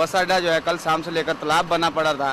बस अड्डा जो है, कल शाम से लेकर तालाब बना पड़ा था।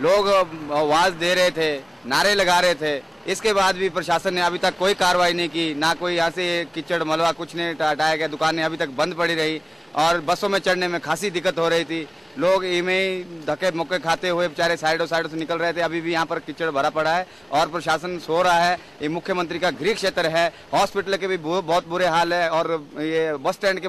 लोग आवाज़ दे रहे थे। नारे लगा रहे थे। इसके बाद भी प्रशासन ने अभी तक कोई कार्रवाई नहीं की, ना कोई यहाँ से कीचड़ मलबा कुछ नहीं हटाया गया। दुकानें अभी तक बंद पड़ी रही और बसों में चढ़ने में खासी दिक्कत हो रही थी। लोग इमें धक्के मुक्के खाते हुए बेचारे साइडों साइडों से निकल रहे थे। अभी भी यहाँ पर कीचड़ भरा पड़ा है और प्रशासन सो रहा है। ये मुख्यमंत्री का गृह क्षेत्र है। हॉस्पिटल के भी बहुत बुरे हाल है और ये बस स्टैंड के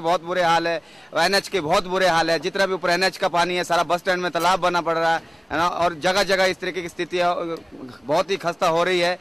बहुत बुरे हाल है। एनएच के बहुत बुरे हाल है। जितना भी ऊपर एनएच का पानी है, सारा बस स्टैंड में तालाब बना पड़ रहा है और जगह जगह इस तरीके की स्थिति बहुत ही खस्ता हो रही है।